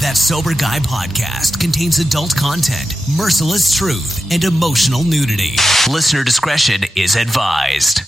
That Sober Guy podcast contains adult content, merciless truth, and emotional nudity. Listener discretion is advised.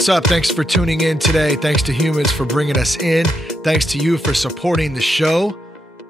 What's up? Thanks for tuning in today. Thanks to Humans for bringing us in. Thanks to you for supporting the show.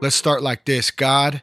Let's start like this God,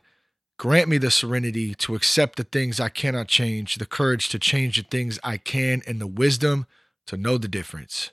grant me the serenity to accept the things I cannot change, the courage to change the things I can, and the wisdom to know the difference.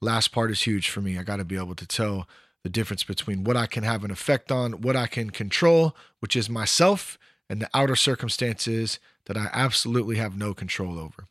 Last part is huge for me. I got to be able to tell the difference between what I can have an effect on, what I can control, which is myself, and the outer circumstances that I absolutely have no control over.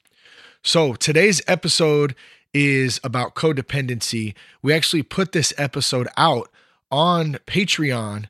So today's episode is about codependency. We actually put this episode out on Patreon,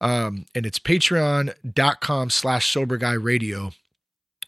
um, and it's patreon.com slash sober guy radio.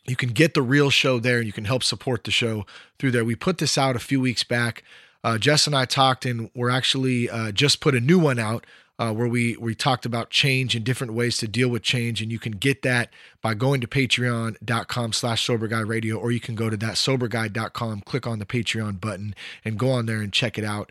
You can get the real show there and you can help support the show through there. We put this out a few weeks back. Uh, Jess and I talked, and we're actually uh, just put a new one out uh, where we we talked about change and different ways to deal with change, and you can get that by going to patreon.com slash sober guy radio, or you can go to that soberguy.com, click on the Patreon button, and go on there and check it out.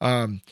Um,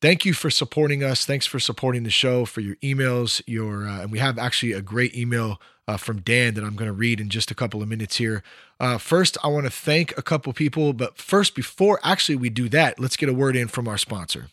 thank you for supporting us. Thanks for supporting the show, for your emails, your uh, and we have actually a great email uh, from Dan that I'm going to read in just a couple of minutes here. Uh, first, I want to thank a couple people, but first, before actually we do that, let's get a word in from our sponsor.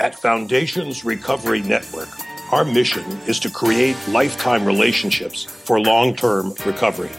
At Foundations Recovery Network, our mission is to create lifetime relationships for long term recovery.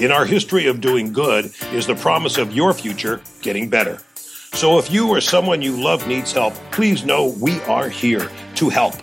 In our history of doing good is the promise of your future getting better. So if you or someone you love needs help, please know we are here to help.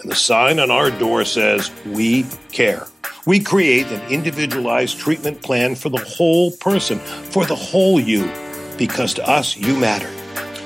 And the sign on our door says, We care. We create an individualized treatment plan for the whole person, for the whole you, because to us, you matter.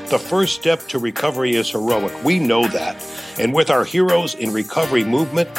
The first step to recovery is heroic. We know that. And with our Heroes in Recovery movement,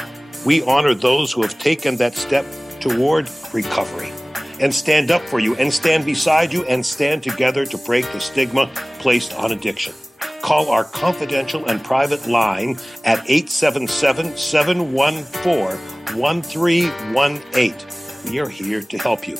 we honor those who have taken that step toward recovery and stand up for you and stand beside you and stand together to break the stigma placed on addiction. Call our confidential and private line at 877 714 1318. We are here to help you,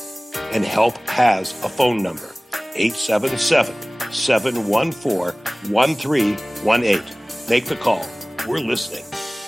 and help has a phone number 877 714 1318. Make the call. We're listening.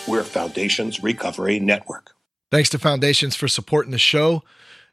We're Foundations Recovery Network. Thanks to Foundations for supporting the show.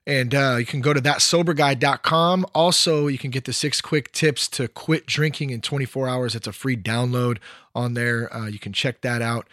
And uh, you can go to thatsoberguy.com. Also, you can get the six quick tips to quit drinking in 24 hours. It's a free download on there. Uh, you can check that out.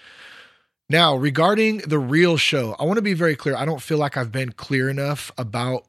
Now, regarding the real show, I want to be very clear. I don't feel like I've been clear enough about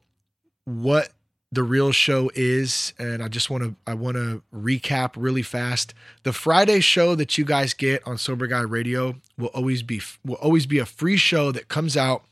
what the real show is and i just want to i want to recap really fast. The friday show that you guys get on sober guy radio will always be will always be a free show that comes out.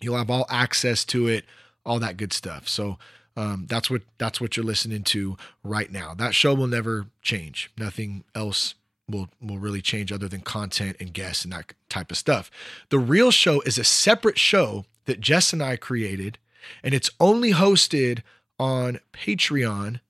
You'll have all access to it all that good stuff. So um, that's what that's what you're listening to right now. That show will never change. Nothing else will will really change other than content and guests and that type of stuff. The real show is a separate show that jess and i created and it's only hosted on Patreon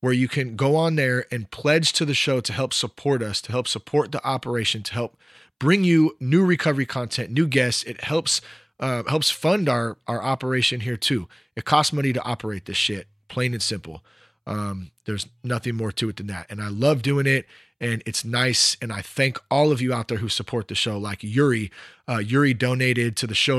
where you can go on there and pledge to the show to help support us, to help support the operation, to help bring you new recovery content, new guests. It helps uh, helps fund our our operation here too. It costs money to operate this shit, plain and simple. Um, there's nothing more to it than that, and I love doing it, and it's nice. And I thank all of you out there who support the show. Like Yuri, uh, Yuri donated to the show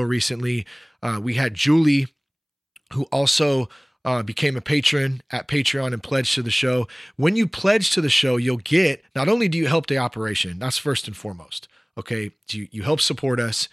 recently. Uh, we had Julie, who also uh, became a patron at Patreon and pledged to the show. When you pledge to the show, you'll get not only do you help the operation, that's first and foremost. Okay, you, you help support us.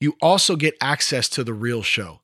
You also get access to the real show.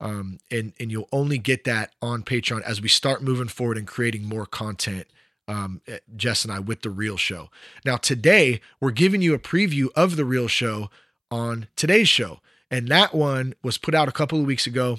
Um, and and you'll only get that on Patreon as we start moving forward and creating more content. Um, eh, Jess and I with the real show. Now today we're giving you a preview of the real show on today's show, and that one was put out a couple of weeks ago.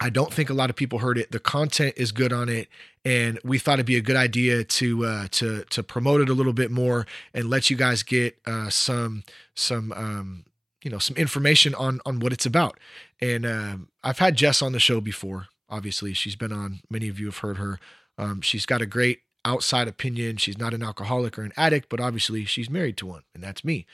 I don't think a lot of people heard it. The content is good on it, and we thought it'd be a good idea to uh, to to promote it a little bit more and let you guys get uh, some some um, you know some information on on what it's about. And um, I've had Jess on the show before. Obviously, she's been on. Many of you have heard her. Um, she's got a great outside opinion. She's not an alcoholic or an addict, but obviously she's married to one, and that's me.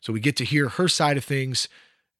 So we get to hear her side of things,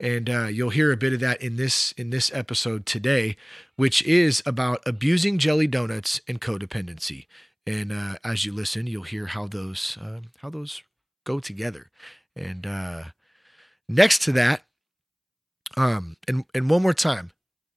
and uh, you'll hear a bit of that in this in this episode today, which is about abusing jelly donuts and codependency. And uh, as you listen, you'll hear how those uh, how those go together. And uh, next to that, um, and and one more time,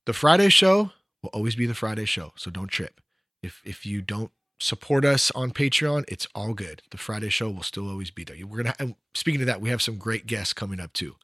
the Friday show will always be the Friday show, so don't trip. If if you don't support us on Patreon, it's all good. The Friday show will still always be there. We're gonna. Speaking of that, we have some great guests coming up too.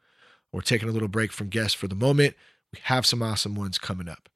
We're taking a little break from guests for the moment. We have some awesome ones coming up.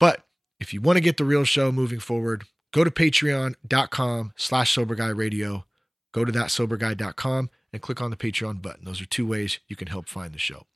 But if you want to get the real show moving forward, go to patreon.com slash sober guy radio. Go to that soberguy.com and click on the Patreon button. Those are two ways you can help find the show.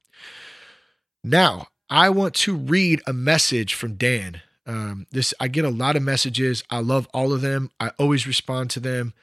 Now, I want to read a message from Dan um, this I get a lot of messages. I love all of them. I always respond to them,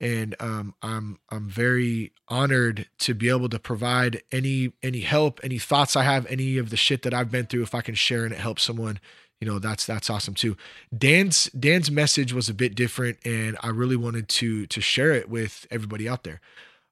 and um, I'm I'm very honored to be able to provide any any help, any thoughts I have, any of the shit that I've been through. If I can share and it helps someone, you know that's that's awesome too. Dan's Dan's message was a bit different, and I really wanted to to share it with everybody out there.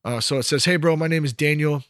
Uh, so it says, "Hey, bro, my name is Daniel.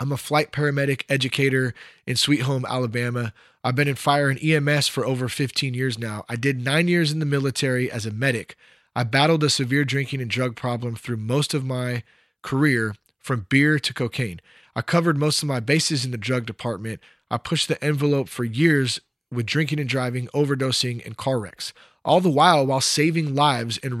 I'm a flight paramedic educator in Sweet Home, Alabama. I've been in fire and EMS for over 15 years now. I did nine years in the military as a medic. I battled a severe drinking and drug problem through most of my career, from beer to cocaine. I covered most of my bases in the drug department. I pushed the envelope for years with drinking and driving, overdosing, and car wrecks, all the while while saving lives and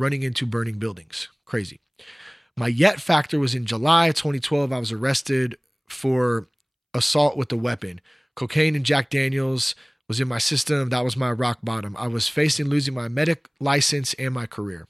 running into burning buildings. Crazy. My yet factor was in July 2012. I was arrested for assault with a weapon. Cocaine and Jack Daniels was in my system. That was my rock bottom. I was facing losing my medic license and my career.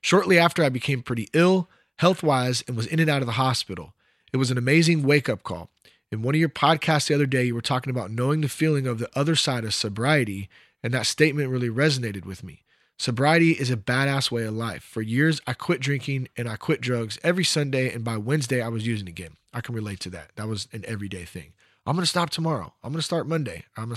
Shortly after, I became pretty ill, health wise, and was in and out of the hospital. It was an amazing wake up call. In one of your podcasts the other day, you were talking about knowing the feeling of the other side of sobriety, and that statement really resonated with me. Sobriety is a badass way of life. For years, I quit drinking and I quit drugs every Sunday, and by Wednesday, I was using again. I can relate to that. That was an everyday thing. I'm going to stop tomorrow. I'm going to start Monday. I'm going to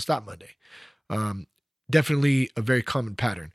stop Monday. Um, definitely a very common pattern.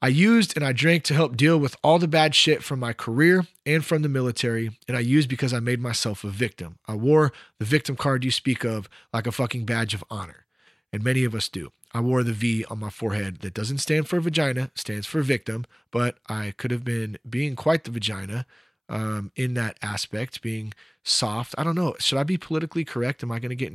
I used and I drank to help deal with all the bad shit from my career and from the military, and I used because I made myself a victim. I wore the victim card you speak of like a fucking badge of honor, and many of us do. I wore the V on my forehead that doesn't stand for vagina, stands for victim, but I could have been being quite the vagina um, in that aspect, being soft. I don't know. Should I be politically correct? Am I going to get in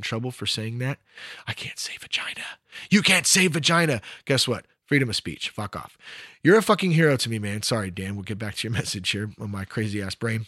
trouble for saying that? I can't say vagina. You can't say vagina. Guess what? Freedom of speech. Fuck off. You're a fucking hero to me, man. Sorry, Dan. We'll get back to your message here on my crazy ass brain.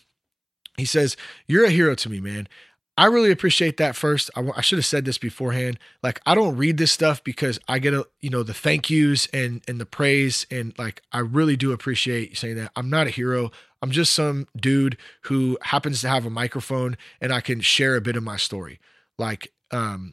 He says, You're a hero to me, man. I really appreciate that first. I, I, should have said this beforehand. Like I don't read this stuff because I get a you know the thank yous and and the praise and like I really do appreciate saying that. I'm not a hero. I'm just some dude who happens to have a microphone and I can share a bit of my story. Like um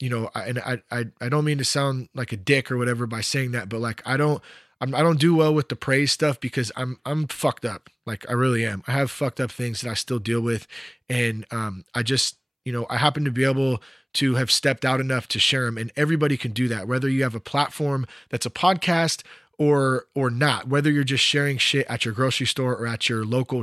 you know, I, and I I I don't mean to sound like a dick or whatever by saying that, but like I don't I'm, I do not do well with the praise stuff because I'm I'm fucked up. Like I really am. I have fucked up things that I still deal with, and um, I just you know I happen to be able to have stepped out enough to share them, and everybody can do that. Whether you have a platform that's a podcast or or not whether you're just sharing shit at your grocery store or at your local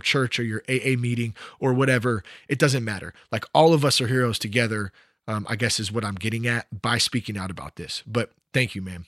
church or your AA meeting or whatever it doesn't matter like all of us are heroes together um, I guess is what I'm getting at by speaking out about this but thank you man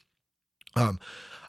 um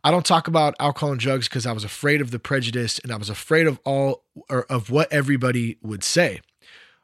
I don't talk about alcohol and drugs because I was afraid of the prejudice and I was afraid of all or of what everybody would say.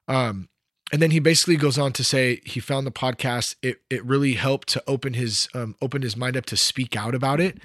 Um, and then he basically goes on to say he found the podcast. It it really helped to open his um, open his mind up to speak out about it.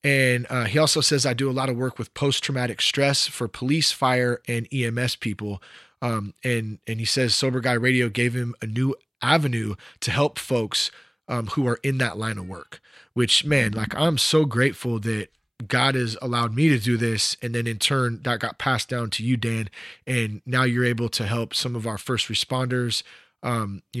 And uh, he also says I do a lot of work with post traumatic stress for police, fire, and EMS people. Um, and and he says Sober Guy Radio gave him a new avenue to help folks um, who are in that line of work which man, like I'm so grateful that God has allowed me to do this. And then in turn, that got passed down to you, Dan. And now you're able to help some of our first responders, um, you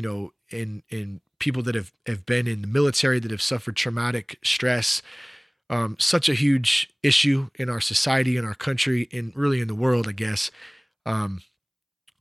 know, in, in people that have, have been in the military that have suffered traumatic stress. Um, such a huge issue in our society, in our country, and really in the world, I guess. Um,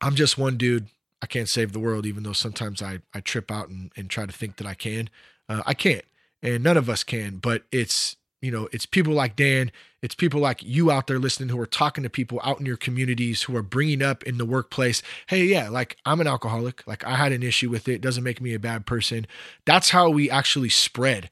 I'm just one dude I can't save the world, even though sometimes I I trip out and, and try to think that I can. Uh, I can't, and none of us can. But it's you know it's people like Dan, it's people like you out there listening who are talking to people out in your communities who are bringing up in the workplace. Hey, yeah, like I'm an alcoholic. Like I had an issue with it. it doesn't make me a bad person. That's how we actually spread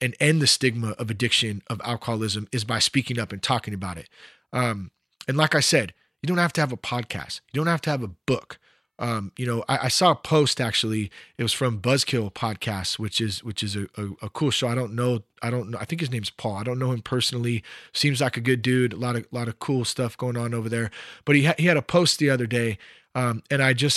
and end the stigma of addiction of alcoholism is by speaking up and talking about it. Um, and like I said, you don't have to have a podcast. You don't have to have a book. Um, you know, I, I, saw a post actually. It was from Buzzkill podcast, which is which is a, a, a, cool show. I don't know. I don't know. I think his name's Paul. I don't know him personally. Seems like a good dude. A lot of lot of cool stuff going on over there. But he ha- he had a post the other day, um, and I just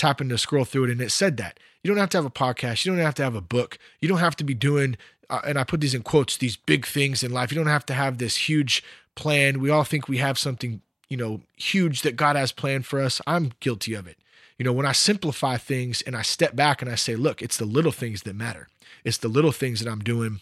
happened to scroll through it, and it said that you don't have to have a podcast. You don't have to have a book. You don't have to be doing. Uh, and I put these in quotes. These big things in life. You don't have to have this huge plan. We all think we have something you know, huge that God has planned for us. I'm guilty of it. You know, when I simplify things and I step back and I say, look, it's the little things that matter. It's the little things that I'm doing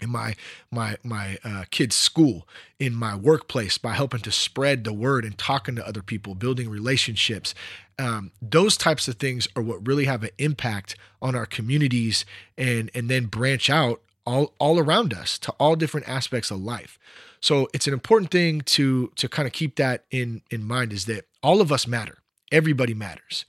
in my my my uh, kids' school, in my workplace, by helping to spread the word and talking to other people, building relationships. Um, those types of things are what really have an impact on our communities, and and then branch out all all around us to all different aspects of life. So it's an important thing to to kind of keep that in in mind is that all of us matter. Everybody matters.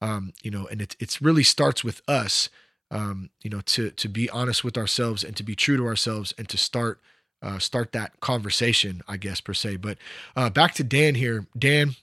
Um, you know, and it it's really starts with us. Um, you know, to to be honest with ourselves and to be true to ourselves and to start uh, start that conversation, I guess per se. But uh, back to Dan here. Dan,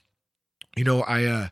you know, I uh,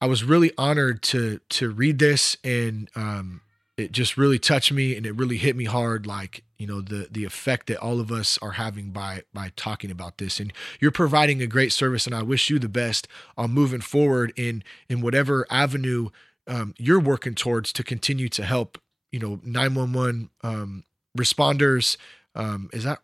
I was really honored to to read this and um, it just really touched me and it really hit me hard like you know the the effect that all of us are having by by talking about this. And you're providing a great service and i wish you the best on moving forward in in whatever avenue um, you're working towards to continue to help you know 911 um, responders. Um, is that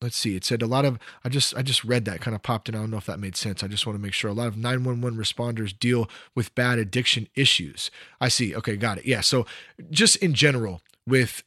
let's see it said a lot of i just i just read that kind of popped in i don't know if that made sense i just want to make sure a lot of 911 responders deal with bad addiction issues i see okay got it yeah so just in general with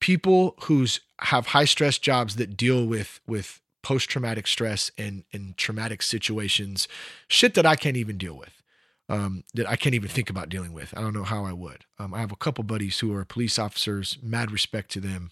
people who's have high stress jobs that deal with with post traumatic stress and and traumatic situations shit that i can't even deal with um, that I can't even think about dealing with. I don't know how I would. Um, I have a couple buddies who are police officers, mad respect to them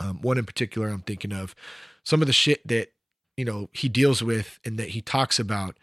um, one in particular, I'm thinking of some of the shit that you know he deals with and that he talks about.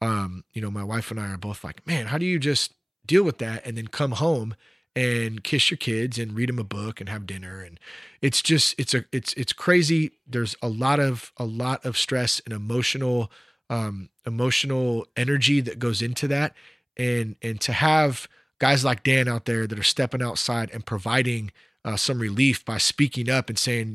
Um, you know, my wife and I are both like, man, how do you just deal with that and then come home and kiss your kids and read them a book and have dinner and it's just it's a it's it's crazy there's a lot of a lot of stress and emotional um emotional energy that goes into that and and to have guys like Dan out there that are stepping outside and providing uh, some relief by speaking up and saying,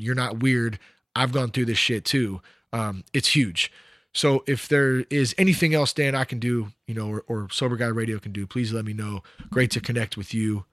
You're not weird. I've gone through this shit too. Um, it's huge. So if there is anything else, Dan, I can do, you know, or, or Sober Guy Radio can do, please let me know. Great to connect with you.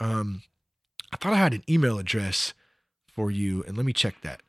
Um, I thought I had an email address for you, and let me check that.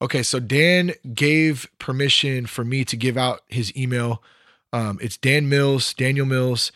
Okay, so Dan gave permission for me to give out his email. Um, it's Dan Mills, Daniel Mills.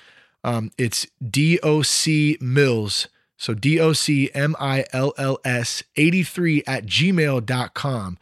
Um, it's DOC Mills so D O C M I L L S 83 at gmail.com.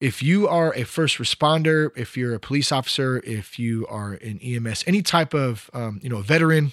If you are a first responder, if you're a police officer, if you are an EMS, any type of, um, you know, veteran,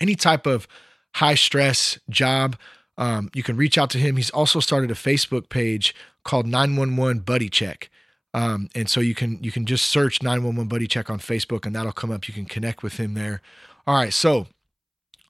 any type of high stress job, um, you can reach out to him. He's also started a Facebook page called 911 Buddy Check. Um, and so you can you can just search 911 Buddy Check on Facebook and that'll come up. You can connect with him there. All right, so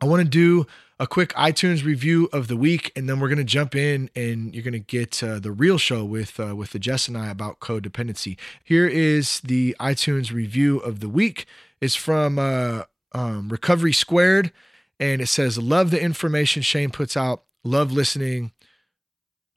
I want to do a quick iTunes review of the week, and then we're gonna jump in and you're gonna get uh, the real show with uh, with the Jess and I about codependency. Here is the iTunes review of the week. It's from uh, um, Recovery Squared, and it says, "Love the information Shane puts out. Love listening."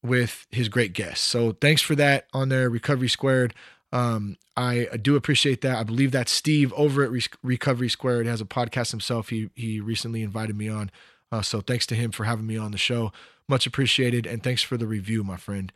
with his great guests. So thanks for that on there, Recovery Squared. Um, I, do appreciate that. I believe that Steve over at Re- Recovery Squared has a podcast himself. He he recently invited me on. Uh, so thanks to him for having me on the show. Much appreciated. And thanks for the review, my friend.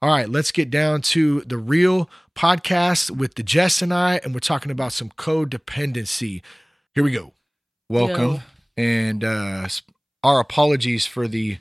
All right, let's get down to the real podcast with the Jess and I, and we're talking about some codependency. Here we go. Welcome. Yo. And uh, our apologies for the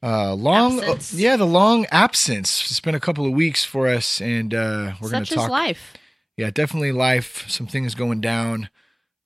uh long uh, yeah the long absence it's been a couple of weeks for us and uh we're Such gonna talk life yeah, definitely life. Some things going down,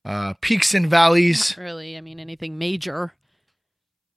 uh, peaks and valleys. Not really. I mean, anything major.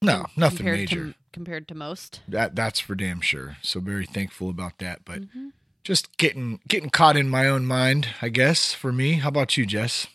No, nothing compared major. To, compared to most. That that's for damn sure. So very thankful about that. But Mhm. just getting getting caught in my own mind, I guess. For me, how about you, Jess?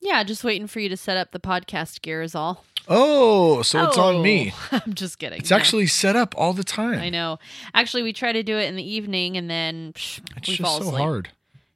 Yeah, just waiting for you to set up the podcast gear is all. Oh, so it's on me. Oh, I'm just kidding. It's No. actually set up all the time. I know. Actually, we try to do it in the evening, and then psh, It's we just fall so asleep. hard.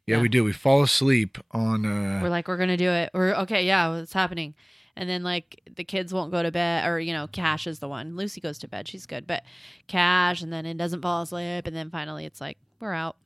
Yeah, Yeah. we do. We fall asleep on. uh We're like, we're gonna do it. We're okay. Yeah, it's happening? And then like the kids won't go to bed, or you know, Cash is the one. Lucy goes to bed. She's good, but Cash, and then it doesn't fall asleep, and then finally it's like we're out.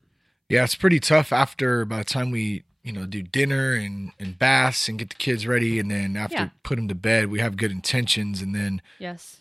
Yeah, it's pretty tough after by the time we, you know, do dinner and, and baths and get the kids ready and then after Yeah. put them to bed, we have good intentions and then, Yes.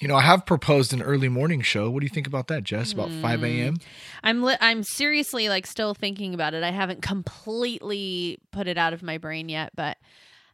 You know, I have proposed an early morning show. What do you think about that, Jess? About 5 Hmm. a.m.? I'm li- I'm seriously like still thinking about it. I haven't completely put it out of my brain yet, but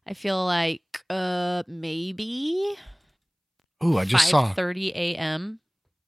I feel like uh maybe Oh, I just saw thirty a.m.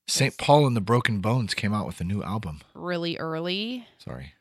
St. Paul and the Broken Bones came out with a new album. really early. Sorry.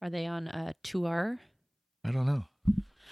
Are they on a tour? I don't know.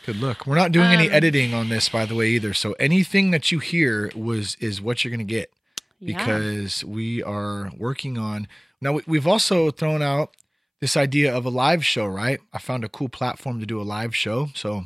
Good look. We're not doing any Um, editing on this, by the way, either. So anything that you hear was is what you're going to get. Yeah. because we are working on now we- we've also thrown out this idea of a live show right i found a cool platform to do a live show so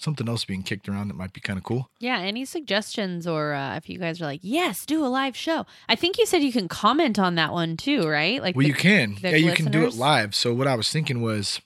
something else being kicked around that might be kind of cool Yeah, any suggestions or uh, if you guys are like, yes, do a live show. I think you said you can comment on that one too, right? Like, well the- you can yeah you can do it live so what i was thinking was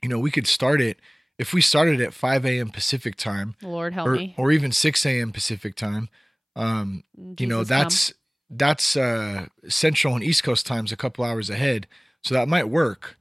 you know we could start it if we started at 5 a.m pacific time Lord help or, me. or even 6 a.m pacific time um you know Jesus, come. that's that's uh central and east coast times a couple hours ahead so that might work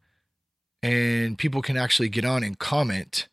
and people can actually get on and comment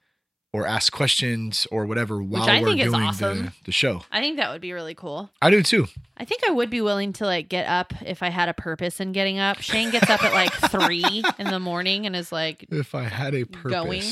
or ask questions or whatever while I we're doing awesome. the, the show I think that would be really cool. i do too I think I would be willing to like get up if I had a purpose in getting up. Shane gets up at like three in the morning and is like, if i had a purpose Going.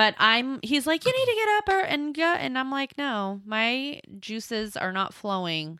But I'm. He's like, you need to get up or, and go, and I'm like, no, my juices are not flowing.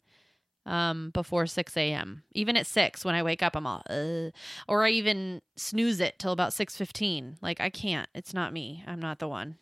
Um, before six a.m. Even at six, when I wake up, I'm all, uh, or I even snooze it till about six fifteen. Like I can't. It's not me. I'm not the one.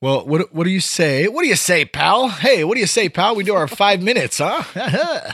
well what what do you say what do you say pal hey what do you say pal we do our five minutes huh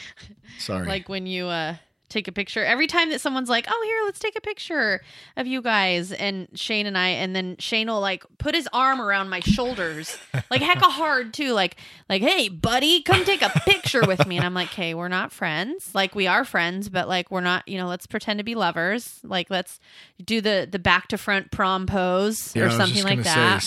sorry Like when you uh take a picture every time that someone's like, "Oh, here, let's take a picture of you guys," and Shane and I, and then Shane will like put his arm around my shoulders, like hecka hard too, like like, "Hey, buddy, come take a picture with me," and I'm like, "Okay, we're not friends. Like we are friends, but like we're not. You know, let's pretend to be lovers. Like let's do the the back to front prom pose Yeah, I or something like that." say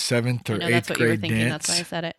seventh I or know that's eighth what you were grade thinking. dance. That's why I said it.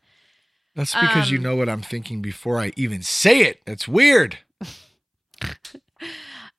That's because you Um, know what I'm thinking before I even say it. That's weird.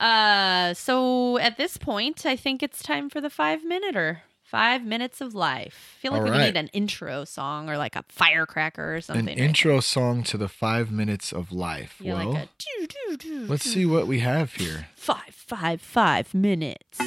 Uh, so at this point, I think it's time for the five minute or Five minutes of life. I feel like All we right. need an intro song or like a firecracker or An something. right intro song to the five minutes of life. Yeah, well, like a doo, doo, doo, let's see what we have here. Five, five, five minutes.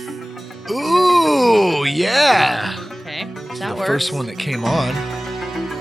Ooh, yeah. Okay, that the works. first one that came on.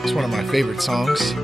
It's one of my favorite songs.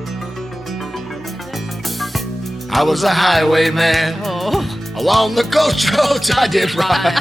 I was a highwayman Oh, along the coast roads I did ride.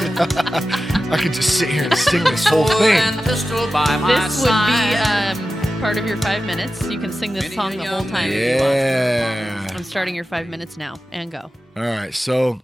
I could just sit here and sing this whole thing. this would be um, part of your five minutes. You can sing this song the whole time. if you want. Yeah. I'm starting your five minutes now and go. All right. So,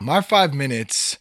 my five minutes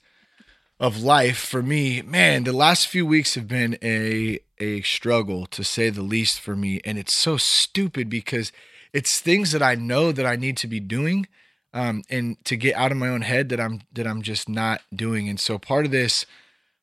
of life for me, man, the last few weeks have been a a struggle to say the least for me, and it's so stupid because it's things that I know that I need to be doing, um, and to get out of my own head that I'm that I'm just not doing. And so part of this,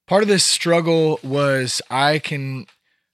part of this struggle was I can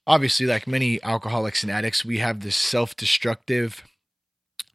obviously like many alcoholics and addicts, we have this self-destructive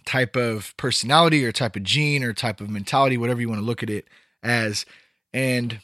type of personality or type of gene or type of mentality, whatever you want to look at it as. And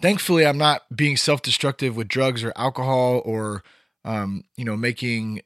thankfully, I'm not being self destructive with drugs or alcohol or, um, you know, making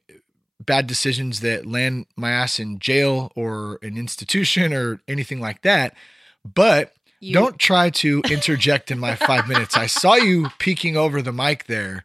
bad decisions that land my ass in jail or an institution or anything like that. But You, don't try to interject in my five minutes. I saw you peeking over the mic there.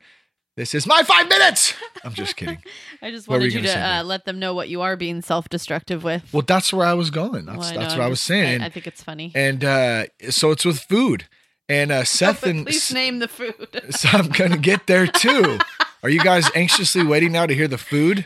This is my five minutes. I'm just kidding. I just wanted you gonna uh, let them know what you are being self-destructive with. Well, that's where I was going. That's Well, that's what I was saying. I, I think it's funny. and uh, so it's with food And uh, Seth But and please name the food. so I'm gonna get there too. Are you guys anxiously waiting now to hear the food?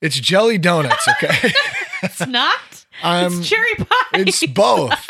It's jelly donuts, okay? It's not. I'm it's cherry pie. It's both.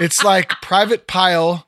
It's like Private Pyle,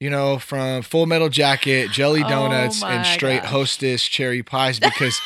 you know, from Full Metal Jacket, jelly Oh donuts, my and straight gosh. Hostess cherry pies because,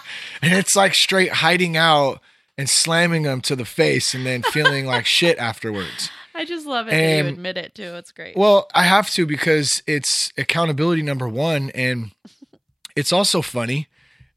and it's like straight hiding out and slamming them to the face and then feeling like shit afterwards. I just love it that you admit it too. It's great. Well, I have to because it's accountability number one, and it's also funny.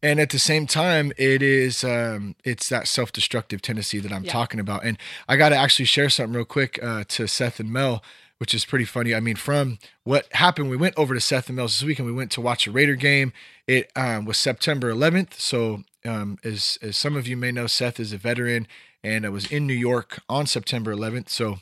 And at the same time, it is um, it's that self destructive tendency that I'm Yeah. talking about. And I got to actually share something real quick uh, to Seth and Mel, which is pretty funny. I mean, from what happened, we went over to Seth and Mel's this weekend. We went to watch a Raider game. It um, was September 11th. So, um, as as some of you may know, Seth is a veteran, and I was in New York on September 11th. So,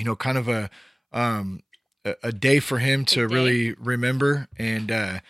you know, kind of a um, a, a day for him to really remember and uh,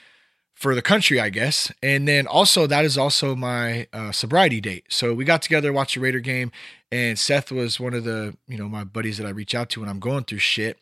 for the country, I guess. And then also that is also my uh, sobriety date. So we got together, watched a Raider game, and Seth was one of the you know my buddies that I reach out to when I'm going through shit.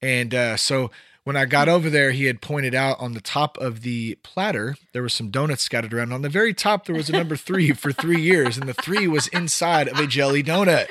And uh, so when I got over there, he had pointed out on the top of the platter there was some donuts scattered around. On the very top there was a number three for three years, and the three was inside of a jelly donut.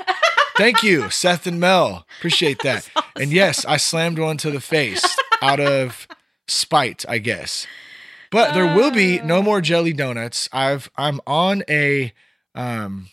Thank you, Seth and Mel. Appreciate that. And yes, I slammed one to the face out of spite, I guess. But there will be no more jelly donuts. I've I'm on a um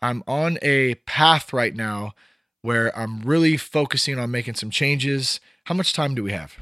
I'm on a path right now where I'm really focusing on making some changes. How much time do we have?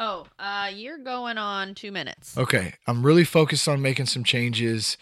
oh, uh, you're going on two minutes. Okay, I'm really focused on making some changes.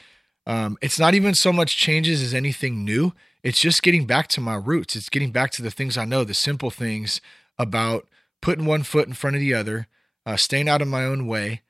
Um, it's not even so much changes as anything new. It's just getting back to my roots. It's getting back to the things I know, the simple things about putting one foot in front of the other, uh, staying out of my own way,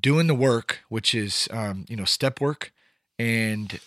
doing the work, which is um, you know step work, and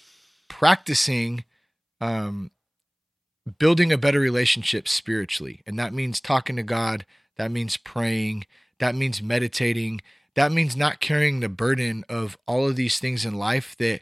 practicing um, building a better relationship spiritually, and that means talking to God. That means praying. That means meditating. That means not carrying the burden of all of these things in life that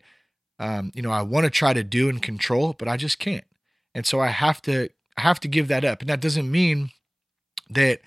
um, you know I want to try to do and control, but I just can't. And so I have to I have to give that up. And that doesn't mean that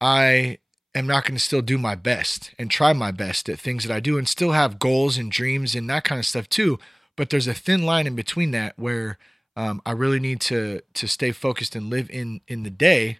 I am not going to still do my best and try my best at things that I do and still have goals and dreams and that kind of stuff too. But there's a thin line in between that where um, I really need to to stay focused and live in in the day,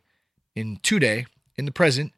in today, in the present,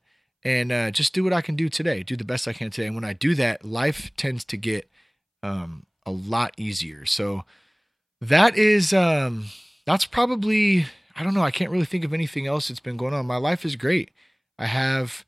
and uh, just do what I can do today. Do the best I can today. And when I do that, life tends to get um, a lot easier. So that is um, that's probably I don't know. I can't really think of anything else that's been going on. My life is great. I have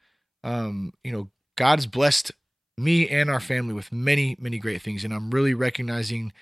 um, you know God's blessed me and our family with many many great things, and I'm really recognizing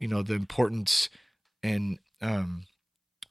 you know the importance and um,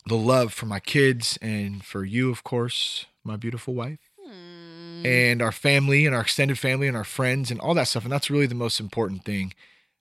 the love for my kids and for you, of course, my beautiful wife Hmm. and our family and our extended family and our friends and all that stuff and that's really the most important thing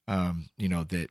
um you know that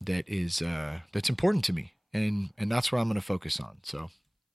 that is uh that's important to me and and that's what i'm going to focus on so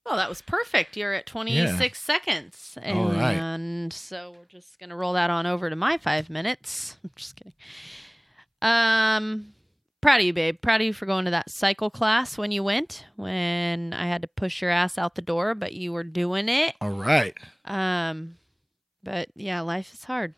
Oh, that was perfect. You're at 26 seconds. And right. so we're just going to roll that on over to my five minutes. I'm just kidding. Um, proud of you, babe. Proud of you for going to that cycle class when you went, when I had to push your ass out the door, but you were doing it. all right Um, but yeah, life is hard.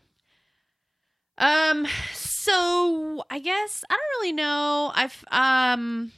Um, so I guess I don't really know. I've um,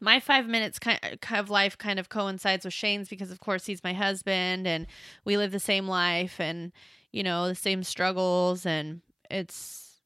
my five minutes kind of life kind of coincides with Shane's because of course he's my husband and we live the same life and you know the same struggles and it's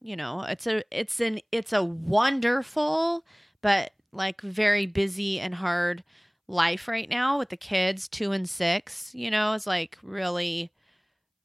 you know it's a it's an it's a wonderful but like very busy and hard life right now with the kids two and six you know it's like really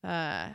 uh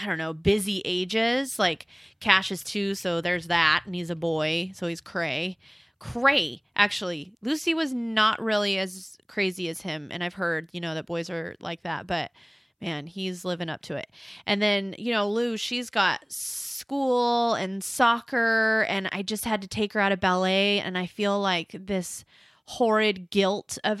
i don't know busy ages. Like cash is two so there's that and he's a boy so he's cray. Cray actually. Lucy was not really as crazy as him and i've heard you know that boys are like that but man he's living up to it. And then you know lou she's got school and soccer and i just had to take her out of ballet and i feel like this horrid guilt of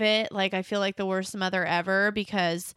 it. Like I feel like the worst mother ever because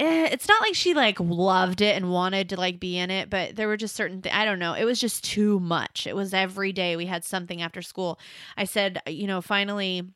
eh, it's not like she like loved it and wanted to like be in it, but there were just certain th- I don't know. It was just too much. It was every day we had something after school. I said, you know, finally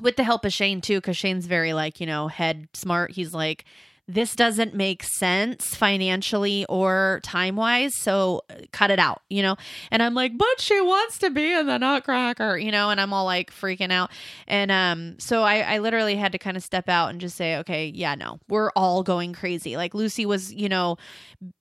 with the help of Shane too, because Shane's very like, you know, head smart. He's like, this doesn't make sense financially or time wise. So uh, cut it out, you know? And I'm like, but she wants to be in the Nutcracker, you know? And I'm all like freaking out. And um, so I, I literally had to kind of step out and just say, okay, yeah, no, we're all going crazy. Like Lucy was, you know,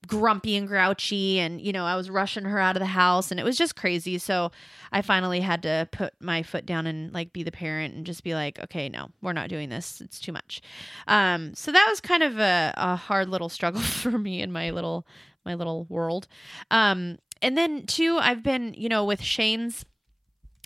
grumpy and grouchy. And, you know, I was rushing her out of the house and it was just crazy. So I finally had to put my foot down and like be the parent and just be like, okay, no, we're not doing this. It's too much. Um, so that was kind of a, a hard little struggle for me in my little my little world. Um, and then too, I've been, you know, with Shane's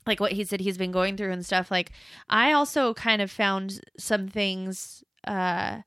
like what he said he's been going through and stuff. Like I also kind of found some things uh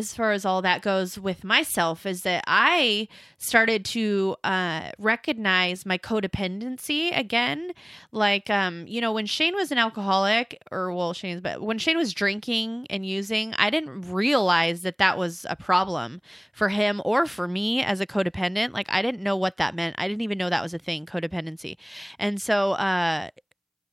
as far as all that goes with myself is that I started to uh, recognize my codependency again. Like, um, you know, when Shane was an alcoholic, or well, Shane's, but when Shane was drinking and using, I didn't realize that that was a problem for him or for me as a codependent. Like, I didn't know what that meant. I didn't even know that was a thing, codependency. And so, uh,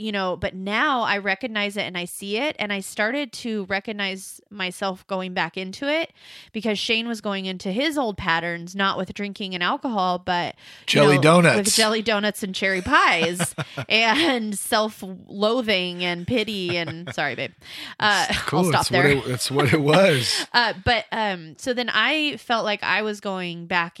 you know, but now I recognize it and I see it. And I started to recognize myself going back into it because Shane was going into his old patterns, not with drinking and alcohol, but Jelly know, donuts. With jelly donuts and cherry pies and self loathing and pity. And sorry, babe. Uh, Cool. I'll stop that's there. What it, that's what it was. Uh, but um, so then I felt like I was going back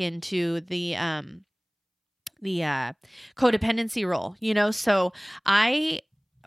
into the um, the uh, codependency role, you know. So I,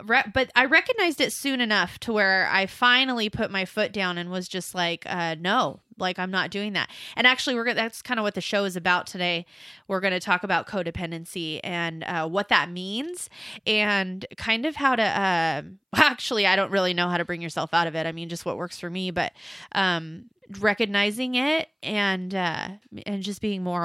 re- but I recognized it soon enough to where I finally put my foot down and was just like, uh, no, like I'm not doing that. And actually, we're gonna, that's kind of what the show is about today. We're going to talk about codependency and uh, what that means, and kind of how to. Uh, actually, I don't really know how to bring yourself out of it. I mean, just what works for me, but um, recognizing it and uh and just being more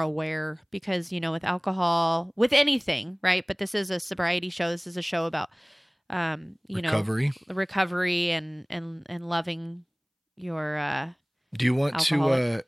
aware because you know with alcohol with anything right but this is a sobriety show this is a show about um you Recovery. know recovery and and and loving your uh Do you want to? Uh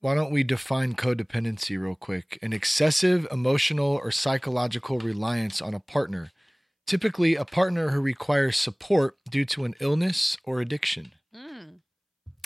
Why don't we define codependency real quick? An excessive emotional or psychological reliance on a partner, typically a partner who requires support due to an illness or addiction. mm.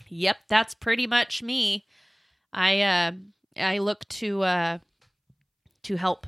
yep that's pretty much me i uh i look to uh to help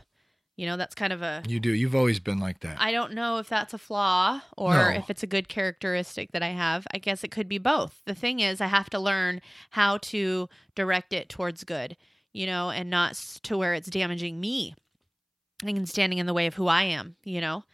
you know that's kind of a You do. You've always been like that. I don't know if that's a flaw or No. if it's a good characteristic that I have. I guess it could be both. The thing is, I have to learn how to direct it towards good, you know, and not to where it's damaging me and standing in the way of who I am, you know.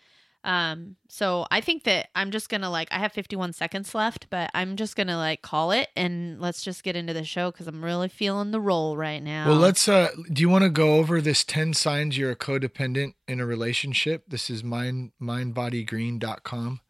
Um, so I think that I'm just gonna like I have 51 seconds left, but I'm just gonna like call it and let's just get into the show because I'm really feeling the role right now. Well, let's. uh Do you want to go over this ten signs you're a codependent in a relationship? This is mind mindbodygreen.com.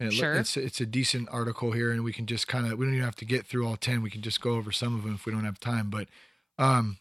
And it, Sure. it's it's a decent article here, and we can just kind of we don't even have to get through all ten. We can just go over some of them if we don't have time. But um,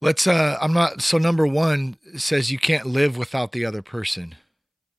let's. uh I'm not. So number one says you can't live without the other person.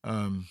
Um,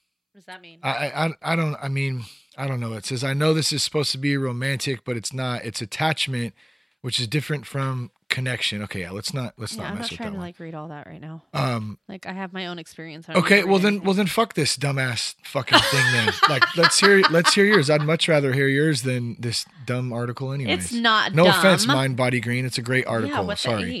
what does that mean? I, I I don't I mean I don't know. It says I know this is supposed to be romantic, but it's not. It's attachment, which is different from connection. Okay, yeah. Let's not let's yeah, not I'm mess not with trying that to one. like read all that right now. um. Like I have my own experience. I don't need Okay. Well then well then fuck this dumbass fucking thing then. like let's hear let's hear yours. I'd much rather hear yours than this dumb article. Anyway, it's not. No dumb. offense, Mind Body Green. It's a great article. Yeah, what Sorry. the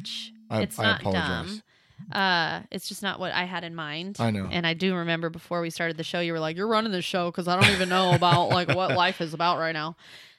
H? I- it's I not apologize. dumb. Uh, it's just not what I had in mind. I know. And I do remember before we started the show, you were like, "You're running the show because I don't even know about like what life is about right now."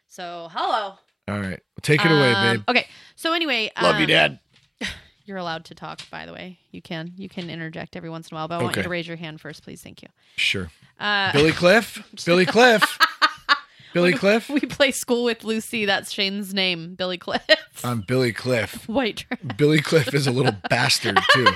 So hello. All right. Take it away, Um, babe. Okay. So anyway, Love you, um, Dad. You're allowed to talk, by the way. You can you can interject every once in a while, but I want you Okay. to raise your hand first, please. Thank you. Sure. Uh, Billy Cliff. Billy Cliff. Billy Cliff. we play school with Lucy. That's Shane's name, Billy Cliff. I'm Billy Cliff. White trash. Billy Cliff is a little bastard too.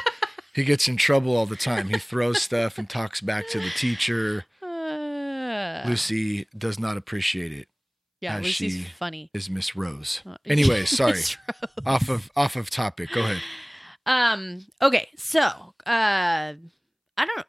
He gets in trouble all the time. He throws stuff and talks back to the teacher. Uh, Lucy does not appreciate it. Yeah, Lucy's funny. Is Miss Rose. Uh, Anyway, sorry. Rose. Off of off of topic. Go ahead. Um. Okay. So, uh, I don't.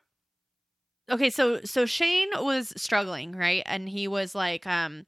Okay. So, so Shane was struggling, right? And he was like, um,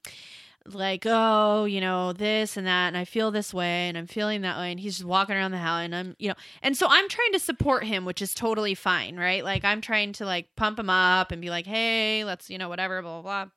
like, oh, you know, this and that, and I feel this way, and I'm feeling that way, and he's just walking around the house, and I'm, you know, and so I'm trying to support him, which is totally fine, right? Like I'm trying to like pump him up and be like, hey, let's, you know, whatever, blah blah blah.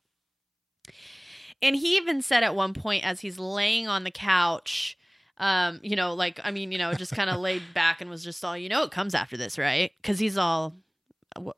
And he even said at one point as he's laying on the couch, um, you know, like I mean, you know, just kind of laid back and was just all, you know, it comes after this, right? Because he's all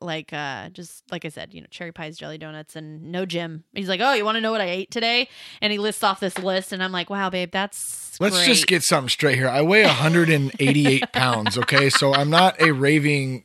like uh just like i said you know cherry pies jelly donuts and no gym he's like oh you want to know what i ate today and he lists off this list and i'm like wow babe that's Let's great. just get something straight here. I weigh 188 pounds, okay? So I'm not a raving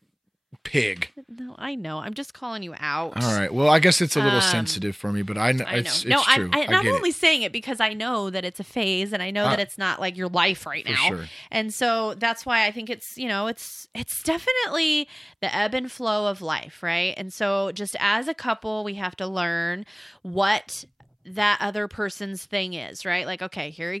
pig. no i know i'm just calling you out All right. Well, I guess it's a little Um, sensitive for me, but I, kn- I know. it's, no, it's true. I'm, I, I, and I'm only it. saying it because I know that it's a phase, and I know Uh, that it's not like your life right For now. sure. And so that's why I think it's you know it's it's definitely the ebb and flow of life, right? And so just as a couple, we have to learn what that other person's thing is, right? Like, okay, here he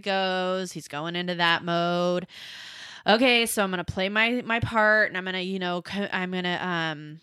goes. He's going into that mode. Okay, so I'm gonna play my my part, and I'm gonna you know co- I'm gonna um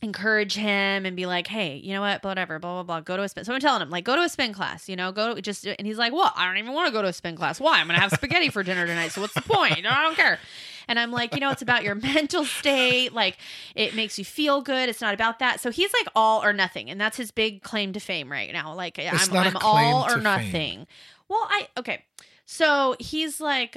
encourage him and be like, hey, you know what, whatever, blah blah blah. Go to a spin. So I'm telling him like, go to a spin class. You know, go to just. And he's like, well, I don't even want to go to a spin class. Why? I'm gonna have spaghetti for dinner tonight. So what's the point? No, I don't care. And I'm like, you know, it's about your mental state. Like, it makes you feel good. It's not about that. So he's like all or nothing, and that's his big claim to fame right now. Like, It's I'm, I'm all or fame. nothing. Well, I okay. So he's like,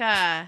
uh,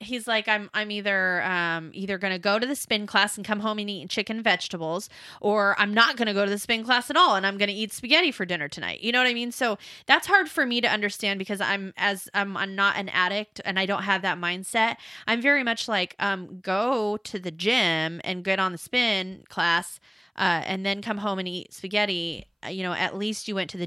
he's like i'm i'm either um either going to go to the spin class and come home and eat chicken and vegetables or i'm not going to go to the spin class at all and i'm going to eat spaghetti for dinner tonight you know what i mean so that's hard for me to understand because i'm as i'm, I'm not an addict and i don't have that mindset i'm very much like um go to the gym and get on the spin class uh, and then come home and eat spaghetti, uh, you know, at least you went to the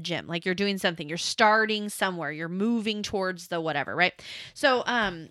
gym. Like you're doing something. You're starting somewhere. You're moving towards the whatever, right? So, um,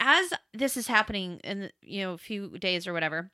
as this is happening in you know a few days or whatever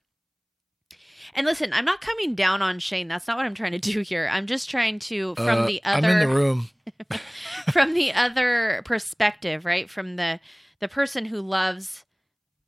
and listen i'm not coming down on shane. That's not what i'm trying to do here. I'm just trying to from Uh, the I'm other in the room. from the other perspective right? From the the person who loves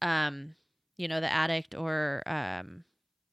um you know the addict or um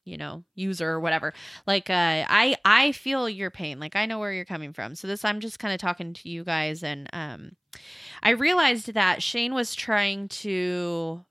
you know user or whatever. Like uh i i feel your pain. Like i know where you're coming from. So this i'm just kind of talking to you guys and um i realized that shane was trying to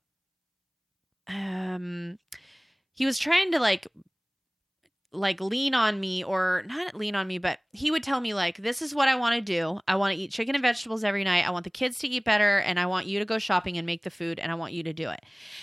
um he was trying to like like lean on me or not lean on me but he would tell me like this is what i want to do. I want to eat chicken and vegetables every night. I want the kids to eat better and i want you to go shopping and make the food and i want you to do it.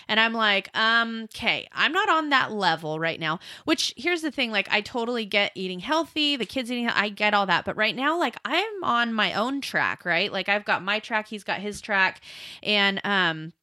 And i'm like um okay i'm not on that level right now. Which here's the thing like i totally get eating healthy the kids eating i get all that but right now like i'm on my own track right? Like i've got my track he's got his track and um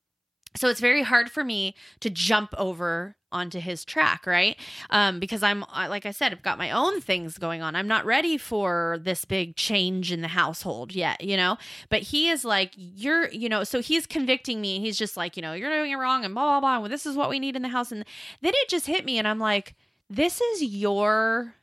so it's very hard for me to jump over onto his track right? Um because i'm like i said i've got my own things going on. I'm not ready for this big change in the household yet you know? But he is like you're you know so he's convicting me. He's just like you know you're doing it wrong and blah blah blah well, this is what we need in the house. And then it just hit me and i'm like this is your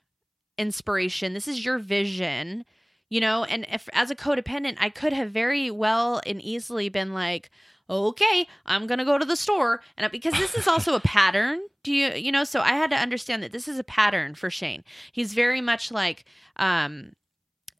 inspiration. This is your vision you know? And if as a codependent i could have very well and easily been like okay i'm gonna go to the store. And I- because this is also a pattern do you you know so i had to understand that this is a pattern for shane. He's very much like um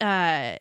uh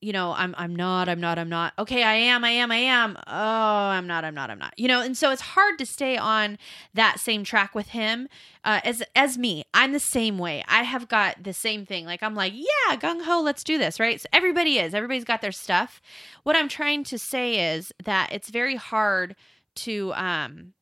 you know i'm i'm not i'm not i'm not. Okay i am i am i am. Oh i'm not i'm not i'm not. You know and so it's hard to stay on that same track with him uh, as as me. I'm the same way. I have got the same thing. Like i'm like yeah gung ho let's do this right? So everybody is. Everybody's got their stuff. What i'm trying to say is that it's very hard to um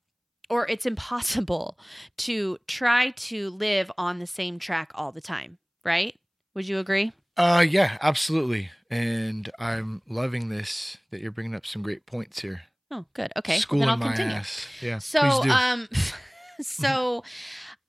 or it's impossible to try to live on the same track all the time right? Would you agree? Uh, yeah, absolutely. And I'm loving this that you're bringing up some great points here. oh good okay well, Schooling then i'll my continue ass. Yeah. So um so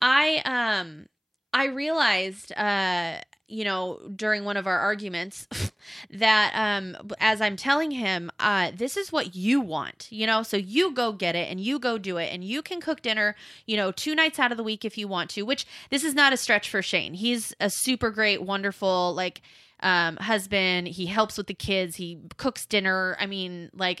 I um I realized uh you know during one of our arguments that um as I'm telling him uh this is what you want you know so you go get it and you go do it and you can cook dinner you know two nights out of the week if you want to which this is not a stretch for Shane he's a super great wonderful like um, husband. He helps with the kids. He cooks dinner. I mean, like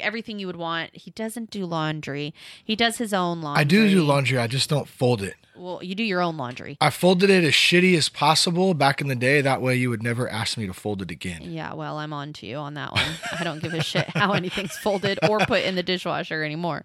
everything you would want. He doesn't do laundry. He does his own laundry. I do do laundry. I just don't fold it. Well, you do your own laundry. I folded it as shitty as possible back in the day. That way, you would never ask me to fold it again. Yeah, well, I'm on to you on that one. I don't give a shit how anything's folded or put in the dishwasher anymore.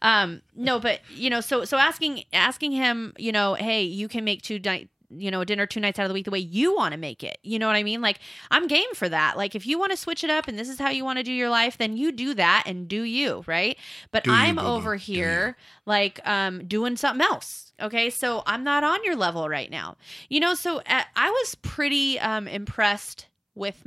Um, no, but you know, so so asking asking him, you know, hey, you can make two night you know, dinner two nights out of the week the way you want to make it. You know what I mean? Like, I'm game for that. Like, if you want to switch it up and this is how you want to do your life, then you do that and do you, right? But Do I'm boo-boo. over here, like, um, doing something else. Okay. So I'm not on your level right now. You know, so uh, I was pretty um, impressed with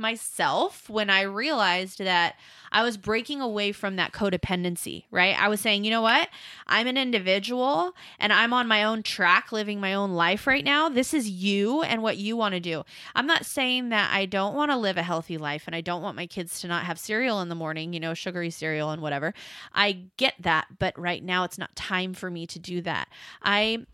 myself when I realized that I was breaking away from that codependency, right? I was saying, you know what? I'm an individual and I'm on my own track living my own life right now. This is you and what you want to do. I'm not saying that I don't want to live a healthy life and I don't want my kids to not have cereal in the morning, you know, sugary cereal and whatever. I get that, but right now it's not time for me to do that. I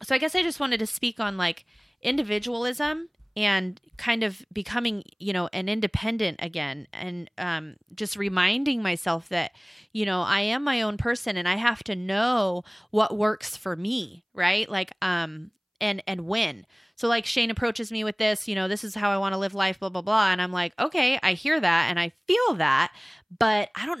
so I guess I just wanted to speak on like individualism and kind of becoming you know an independent again and um, just reminding myself that you know i am my own person and i have to know what works for me right? Like um and and when. So like shane approaches me with this you know this is how i want to live life blah blah blah and i'm like okay i hear that and i feel that but i don't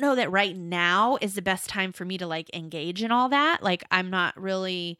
know that right now is the best time for me to like engage in all that. Like i'm not really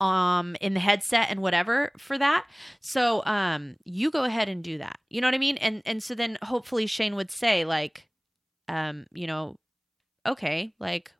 um in the headset and whatever for that. So um you go ahead and do that. You know what i mean? And and so then hopefully shane would say like um you know okay like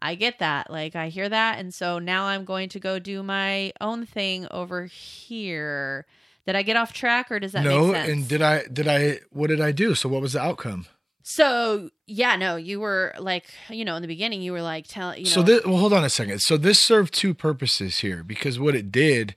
i get that. Like i hear that. And so now i'm going to go do my own thing over here. Did i get off track or does that no, make sense? and did I did I what did I do? So what was the outcome? So yeah no you were like you know in the beginning you were like tell you know so this well hold on a second. So this served two purposes here because what it did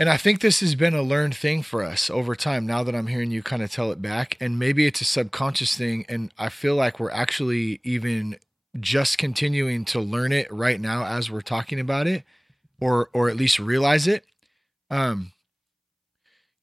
and I think this has been a learned thing for us over time now that I'm hearing you kind of tell it back and maybe it's a subconscious thing and I feel like we're actually even just continuing to learn it right now as we're talking about it or or at least realize it. Um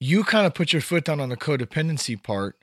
you kind of put your foot down on the codependency part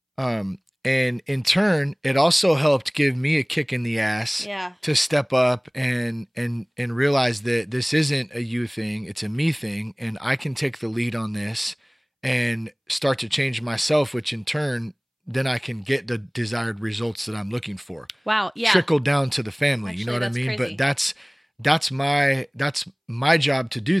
um and in turn it also helped give me a kick in the ass yeah. to step up and and and realize that this isn't a you thing it's a me thing and i can take the lead on this and start to change myself which in turn then i can get the desired results that i'm looking for. Wow yeah. Trickle down to the family you know what i mean? Crazy. but that's that's my that's my job to do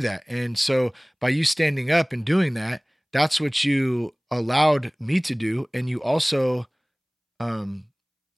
that. And so by you standing up and doing that that's what you allowed me to do and you also um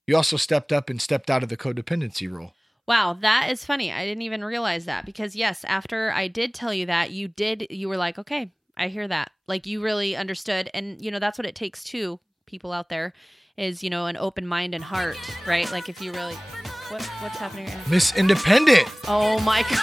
you also stepped up and stepped out of the codependency role Wow, that is funny. I didn't even realize that because yes, after I did tell you that, you did you were like, "Okay, I hear that." Like you really understood and you know that's what it takes too, people out there is, you know, an open mind and heart, right? Like if you really what what's happening right now? miss independent Oh my god.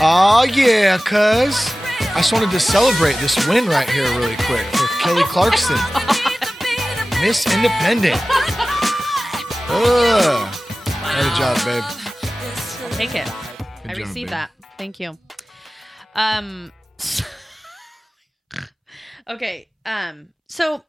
oh yeah cuz i just wanted to celebrate this win right here really quick for kelly clarkson miss independent Ugh. Good job babe Take it. Good I job, received babe. that. Thank you. Um Okay, um so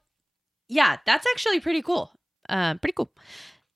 yeah, that's actually pretty cool. Uh, pretty cool.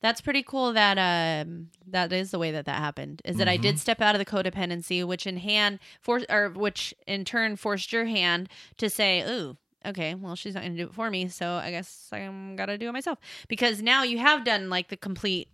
That's pretty cool that um that is the way that that happened. Is that I Mm-hmm. did step out of the codependency which in hand for or which in turn forced your hand to say, "Ooh, okay, well she's not going to do it for me, so I guess I'm got to do it myself." Because now you have done like the complete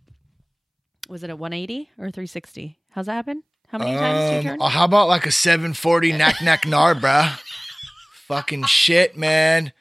was it a 180 or 360? How's that happen? How many times did you Um, turn? oh, how about like a 740 knack knack gnar, bruh? Fucking shit, man.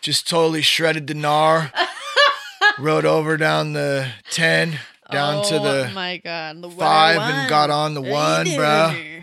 Just totally shredded the gnar. Rode over down the 10, down to Oh the my god, the oh five one. and got on the one, bro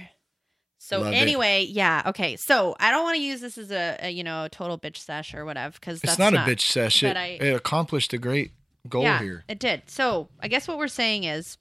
So Love it. anyway, yeah, okay. So I don't want to use this as a, a you know a total bitch sesh or whatever because It's that's not, a bitch session. but I- it accomplished a great goal yeah, here. It did. So I guess what we're saying is,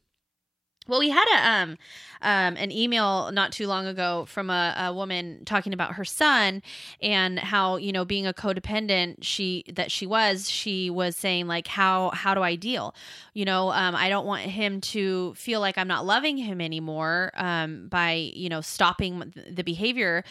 well, we had a um um an email not too long ago from a, a woman talking about her son and how you know being a codependent she that she was she was saying like how how do I deal you know um I don't want him to feel like I'm not loving him anymore um by you know stopping the behavior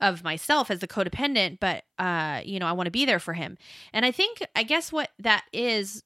of myself as a codependent, but uh, you know, I want to be there for him. And I think I guess what that is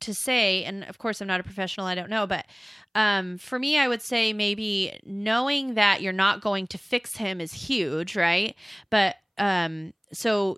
to say, and of course I'm not a professional, I don't know, but um, for me, I would say maybe knowing that you're not going to fix him is huge, right? But um, so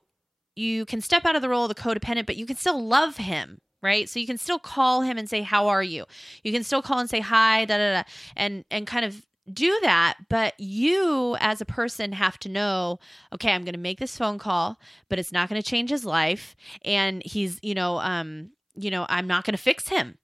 you can step out of the role of the codependent, but you can still love him, right? So you can still call him and say, "How are you?" You can still call and say hi, da da da, and and kind of do that. But you, as a person, have to know, okay, I'm going to make this phone call, but it's not going to change his life, and he's, you know, um, you know, I'm not going to fix him.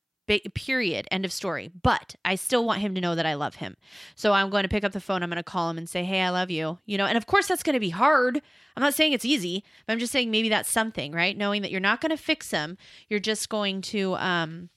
Period. End of story. But I still want him to know that I love him. So I'm going to pick up the phone. I'm going to call him and say, "Hey, I love you." You know, and of course that's going to be hard. I'm not saying it's easy, but I'm just saying maybe that's something, right? Knowing that you're not going to fix him, you're just going to, um,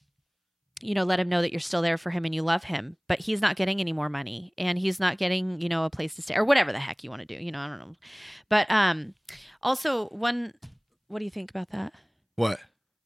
you know, let him know that you're still there for him and you love him. But he's not getting any more money, and he's not getting, you know, a place to stay or whatever the heck you want to do. You know, I don't know. But um, also one, what do you think about that? What?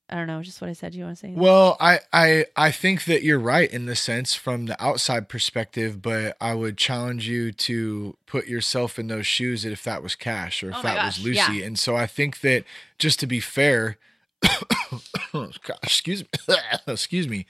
I don't know, just what I said. Do you want to say? Well, I, I I think that you're right in the sense from the outside perspective, but I would challenge you to put yourself in those shoes if that was Cash or if Oh that was Lucy. yeah. And so I think that just to be fair, excuse me, excuse me.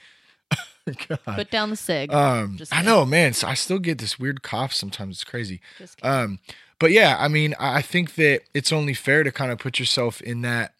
God. Put down the sig. Um, I know, man. So I still get this weird cough sometimes. It's crazy. Um, but yeah, I mean, I think that it's only fair to kind of put yourself in that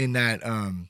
in that um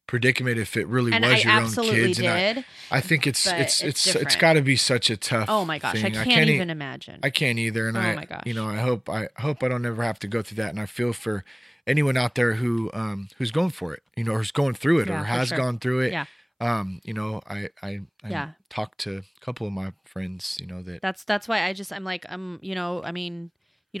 predicament if it really and was I your own kids. And I. I think it's it's it's it's it's got to be such a tough. oh my gosh, I thing. can't, e- even imagine. I can't either, and Oh I, my gosh. you know, I hope I hope I don't ever have to go through that, and I feel for anyone out there who um who's going for it, you know, who's going through it Yeah, or has sure. gone through it. Yeah. Um, you know, I I, I Yeah. talked to a couple of my friends, you know, that that's that's why I just I'm like I'm you know I mean you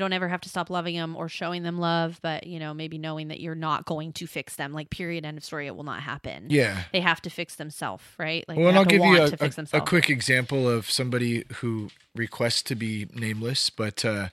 don't ever have to stop loving them or showing them love, but you know maybe knowing that you're not going to fix them. Like period, end of story. It will not happen. yeah. They have to fix themselves, right? Like well, and I'll give you a, a, a quick example of somebody who requests to be nameless, but uh,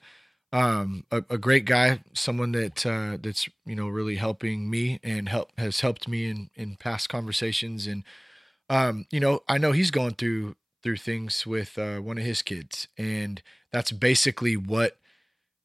um, a, a great guy, someone that uh, that's you know really helping me and help has helped me in in past conversations, and um, you know I know he's going through through things with uh, one of his kids, and that's basically what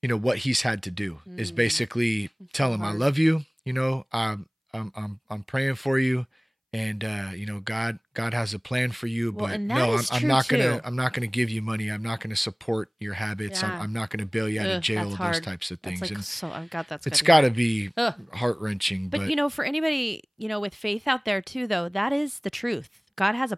you know what he's had to do is Mm. basically tell him I love you, you know I'm I'm I'm I'm praying for you and uh you know god god has a plan for you Well, but no i'm, I'm not gonna too. i'm not gonna give you money i'm not gonna support your habits Yeah. I'm, I'm not gonna bail you out of jail those hard. types of things like and so. I've got that it's gotta be heart wrenching But, but, you know, for anybody, you know, with faith out there too, though, that is the truth. God has a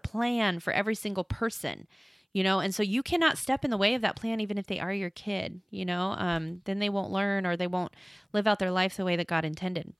plan for every single person, you know, and so you cannot step in the way of that plan, even if they are your kid, you know, um, then they won't learn or they won't live out their life the way that God intended.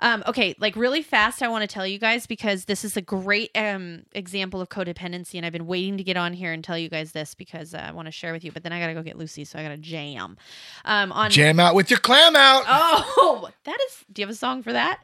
Um, okay, like really fast, I want to tell you guys because this is a great um, example of codependency, and I've been waiting to get on here and tell you guys this because uh, I want to share with you, but then I got to go get Lucy, so I got to jam. Um, on jam out with your clam out Oh, that is. Do you have a song for that?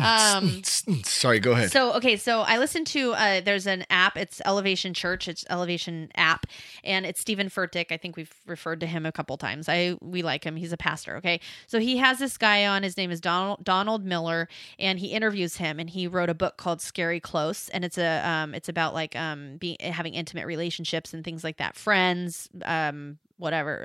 Um, sorry go ahead so okay, so I listened to uh there's an app, it's Elevation Church, it's Elevation app, and it's Steven Furtick. I think we've referred to him a couple times. I we like him. He's a pastor, okay? So he has this guy on, his name is Donald Donald Miller, and he interviews him and he wrote a book called Scary Close, and it's a um it's about like um being having intimate relationships and things like that, friends, um whatever,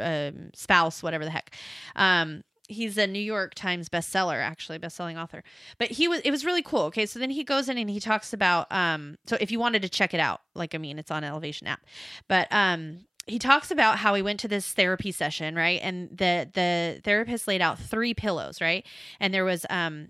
um spouse, whatever the heck. Um he's a New York Times bestseller, actually, best-selling author. But he was it was really cool. Okay, so then he goes in and he talks about um so if you wanted to check it out, like I mean, it's on Elevation app. But um he talks about how he went to this therapy session, right? And the the therapist laid out three pillows, right? And there was um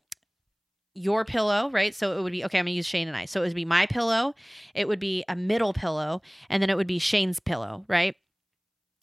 your pillow, right? So it would be okay, I'm gonna use Shane and I. So it would be my pillow, it would be a middle pillow, and then it would be Shane's pillow, right?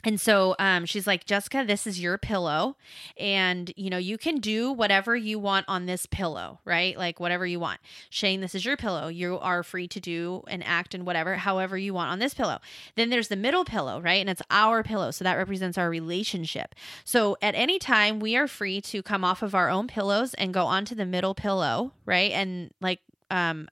And so um, she's like, Jessica, this is your pillow. And, you know, you can do whatever you want on this pillow, right? Like whatever you want. Shane, this is your pillow. You are free to do and act and whatever, however you want on this pillow. Then there's the middle pillow, right? And it's our pillow. So that represents our relationship. So at any time, we are free to come off of our own pillows and go onto the middle pillow, right? And like, um,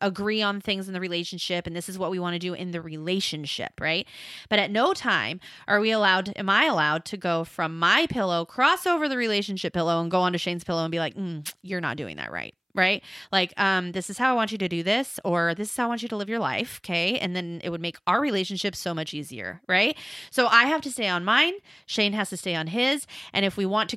agree on things in the relationship, and this is what we want to do in the relationship, right? But at no time are we allowed, am I allowed to go from my pillow, cross over the relationship pillow, and go onto Shane's pillow and be like, mm, you're not doing that right. Right? Like, um, this is how I want you to do this, or this is how I want you to live your life, okay? And then it would make our relationship so much easier, right? So I have to stay on mine, Shane has to stay on his. And if we want to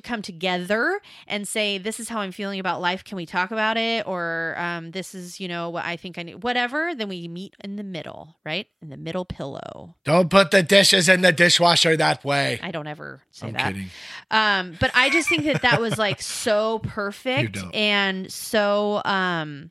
come together and say, this is how I'm feeling about life, can we talk about it? Or um, this is, you know, what I think I need, whatever, then we meet in the middle, right? In the middle pillow. Don't put the dishes in the dishwasher that way. I don't ever say I'm that. kidding. Um, but I just think that that was like so perfect and so um,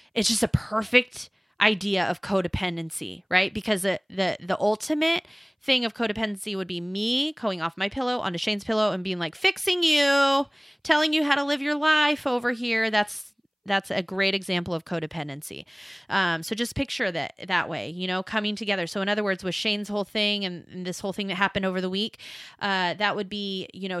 it's just a perfect idea of codependency, right? Because the the the ultimate thing of codependency would be me going off my pillow onto Shane's pillow and being like fixing you, telling you how to live your life over here. That's that's a great example of codependency. Um, so just picture that that way, you know, coming together. So in other words, with Shane's whole thing and, and this whole thing that happened over the week, uh, that would be, you know,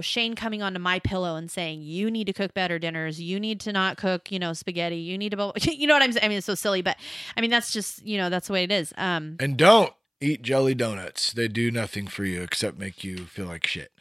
Shane coming onto my pillow and saying, "You need to cook better dinners. You need to not cook, you know, spaghetti. You need to, you know what I'm saying? I mean, it's so silly, but I mean that's just, you know, that's the way it is. Um, And don't eat jelly donuts. They do nothing for you except make you feel like shit.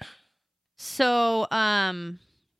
so um,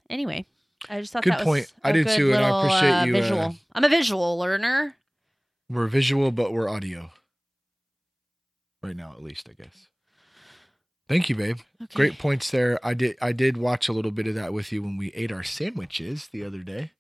anyway. I just thought Good that point. I do too, and I appreciate uh, you. Visual. Uh, I'm a visual learner. We're visual, but we're audio. Right now, at least, I guess. Thank you, babe. Okay. Great points there. I did I did watch a little bit of that with you when we ate our sandwiches the other day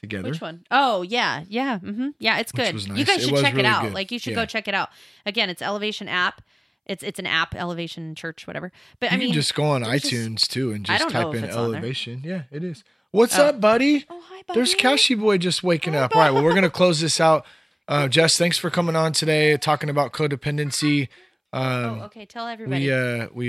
together. Which one? Oh yeah, yeah, hmm yeah. It's good. was You guys should was check it out. good. Like you should Yeah. go check it out. Again, it's Elevation app. It's it's an app, Elevation Church, whatever. But You I mean, can just go on it's just- iTunes too and just type in it's on there. elevation. Yeah, it is. What's Oh. up, buddy? oh hi, buddy. There's Cashy Boy just waking Hi, up. All right, well, we're gonna close this out. Uh, Jess, thanks for coming on today, talking about codependency. Oh, Um, okay. Tell everybody. we uh, we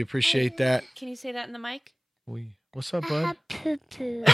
appreciate that. Can you say that in the mic? We what's up, bud? poo poo.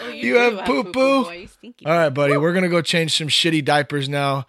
Oh, You have do poo-poo? boy. You stinky. All right, buddy. We're gonna go change some shitty diapers now.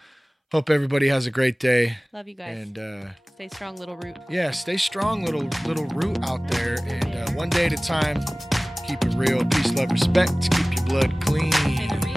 Hope everybody has a great day. Love you guys. And uh, Stay strong, little root. yeah, stay strong, little little root out there. And one day at a time, keep it real. Peace, love, respect. Keep your blood clean.